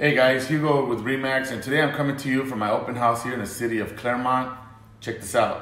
Hey guys, Hugo with Remax, and today I'm coming to you from my open house here in the city of Claremont. Check this out.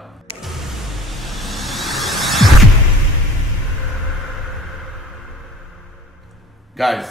Guys,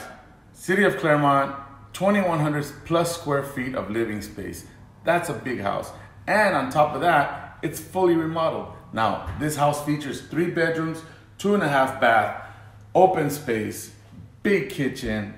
city of Claremont, 2100 plus square feet of living space. That's a big house. And on top of that, it's fully remodeled. Now, this house features three bedrooms, two and a half bath, open space, big kitchen,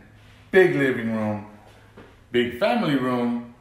big living room, big family room.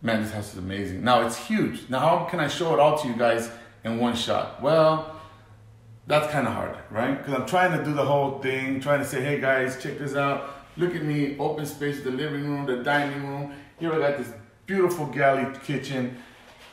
Man, this house is amazing. Now it's huge. Now how can I show it all to you guys in one shot? Well, that's kind of hard, right? Because I'm trying to do the whole thing, trying to say, hey guys, check this out. Look at me, open space, the living room, the dining room. Here I got this beautiful galley kitchen.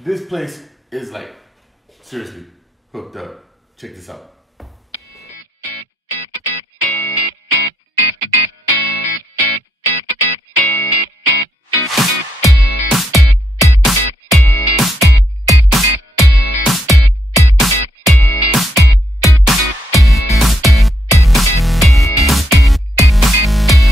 This place is like, seriously, hooked up. Check this out.